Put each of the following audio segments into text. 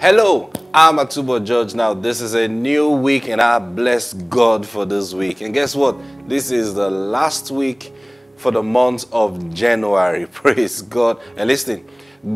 Hello, I'm Atubo George. Now, this is a new week, and I bless God for this week. And guess what? This is the last week for the month of January. Praise God. And listen,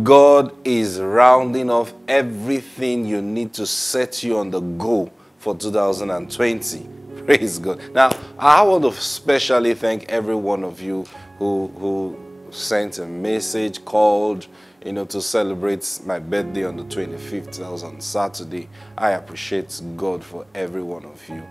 God is rounding off everything you need to set you on the go for 2020. Praise God. Now, I want to specially thank every one of you who, who sent a message, called, you know, to celebrate my birthday on the 25th. That was on Saturday. I appreciate God for every one of you.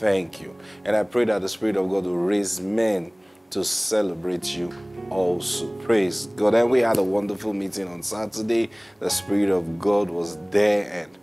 Thank you. And I pray that the Spirit of God will raise men to celebrate you also. Praise God. And we had a wonderful meeting on Saturday. The Spirit of God was there and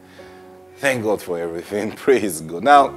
thank God for everything. Praise God. Now,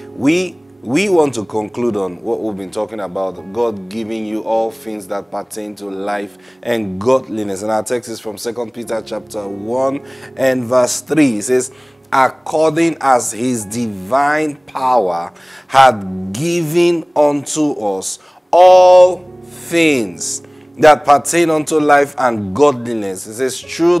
we we want to conclude on what we've been talking about God giving you all things that pertain to life and godliness. And our text is from 2 Peter chapter 1 and verse 3. It says, According as his divine power had given unto us all things that pertain unto life and godliness. It says, through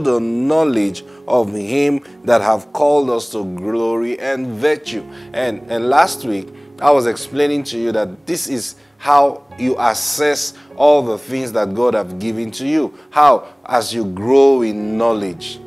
the knowledge of him that have called us to glory and virtue. And, and last week, I was explaining to you that this is how you assess all the things that God have given to you. How? As you grow in knowledge.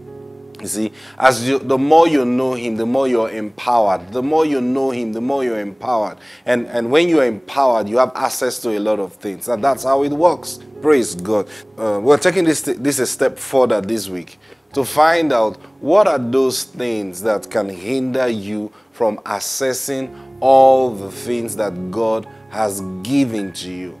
You see, as you, the more you know Him, the more you're empowered. The more you know Him, the more you're empowered. And, and when you're empowered, you have access to a lot of things. And that's how it works. Praise God. Uh, we're taking this, this a step further this week to find out what are those things that can hinder you from assessing all the things that God has given to you.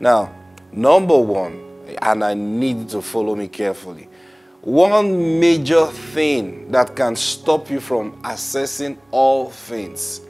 Now, number one, and I need you to follow me carefully. One major thing that can stop you from assessing all things.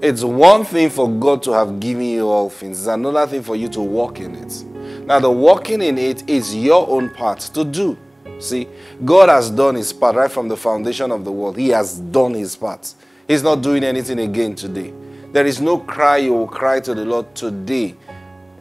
It's one thing for God to have given you all things. It's another thing for you to walk in it. Now, the walking in it is your own part to do. See, God has done his part right from the foundation of the world. He has done his part. He's not doing anything again today. There is no cry you will cry to the Lord today.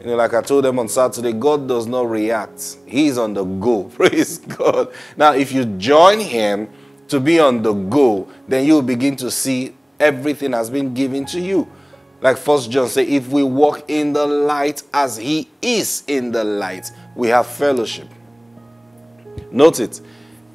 You know, like I told them on Saturday, God does not react. He's on the go. Praise God. Now, if you join him to be on the go, then you will begin to see everything has been given to you. Like First John say, if we walk in the light as he is in the light, we have fellowship. Note it.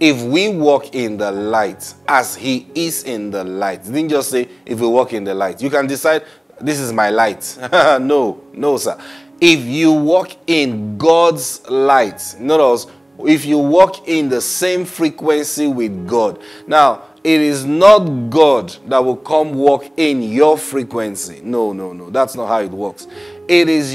If we walk in the light as he is in the light, didn't just say if we walk in the light. You can decide this is my light. no, no, sir. If you walk in God's light, words, if you walk in the same frequency with God. Now, it is not God that will come walk in your frequency. No, no, no. That's not how it works. It is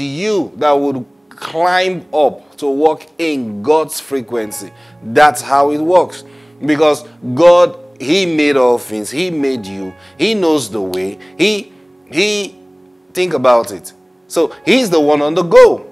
you that would climb up to walk in God's frequency. That's how it works. Because God, He made all things. He made you. He knows the way. He, He, think about it. So He's the one on the go.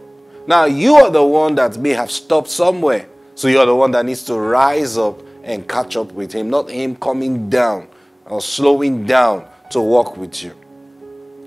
Now you are the one that may have stopped somewhere. So you're the one that needs to rise up and catch up with Him, not Him coming down or slowing down to walk with you.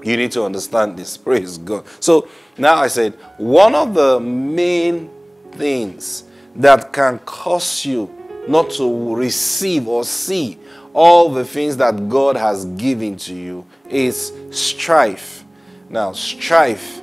You need to understand this. Praise God. So now I said, one of the main things that can cause you not to receive or see all the things that God has given to you is strife. Now, strife,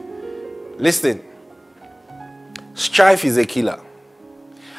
listen, strife is a killer.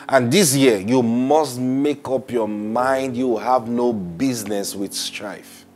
And this year, you must make up your mind you have no business with strife.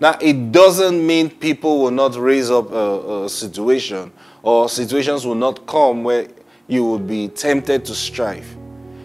Now, it doesn't mean people will not raise up a, a situation or situations will not come where you will be tempted to strive.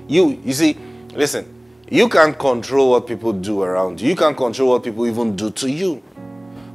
You, you see, listen, you can't control what people do around you. You can't control what people even do to you.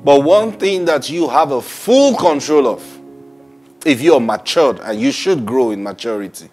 But one thing that you have a full control of, if you're matured and you should grow in maturity,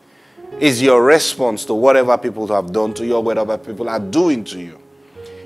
is your response to whatever people have done to you or whatever people are doing to you.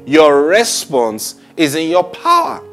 Your response is in your power.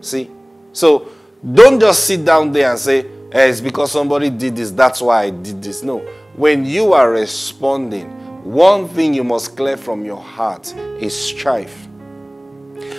See? So don't just sit down there and say, hey, it's because somebody did this, that's why I did this. No. When you are responding, one thing you must clear from your heart is strife.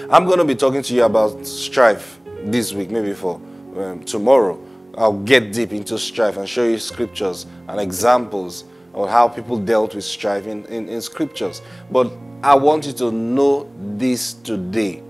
I'm going to be talking to you about strife this week, maybe for um, tomorrow. I'll get deep into strife and show you scriptures and examples or how people dealt with strife in, in, in scriptures. But I want you to know this today.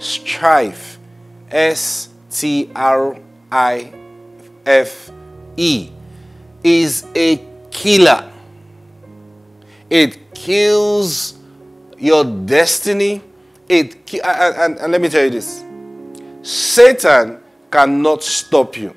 Strife, S T R I F E, is a killer. It kills your destiny. It and, and, and let me tell you this. Satan cannot stop you.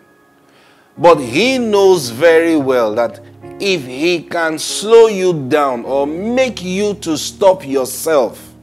But he knows very well that if he can slow you down or make you to stop yourself,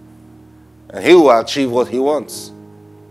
and he will achieve what he wants.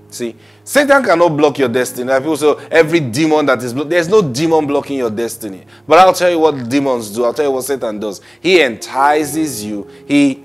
See, Satan cannot block your destiny. I People say oh, every demon that is there's no demon blocking your destiny. But I'll tell you what demons do. I'll tell you what Satan does. He entices you. He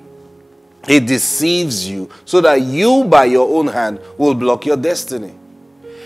he deceives you so that you by your own hand will block your destiny.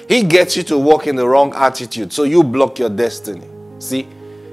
He gets you to walk in the wrong attitude, so you block your destiny. See,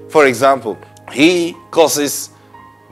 for example, he causes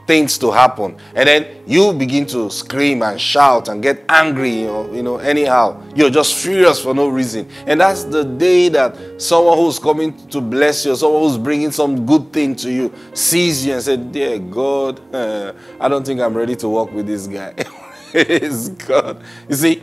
things to happen, and then you begin to scream and shout and get angry, you know, you know, anyhow. You're just furious for no reason. And that's the day that someone who's coming to bless you, someone who's bringing some good thing to you, sees you and said, Dear God, uh, I don't think I'm ready to walk with this guy. it's God. You see,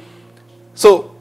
so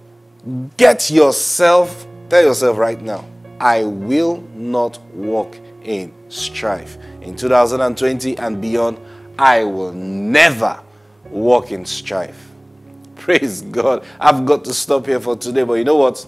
Get yourself, tell yourself right now, I will not walk in strife. In 2020 and beyond, I will never walk in strife. Praise God. I've got to stop here for today, but you know what?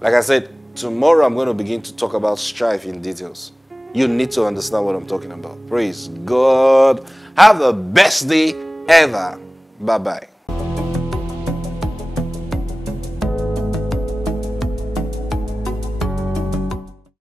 Like I said, tomorrow I'm going to begin to talk about strife in details. You need to understand what I'm talking about. Praise God. Have the best day ever. Bye bye.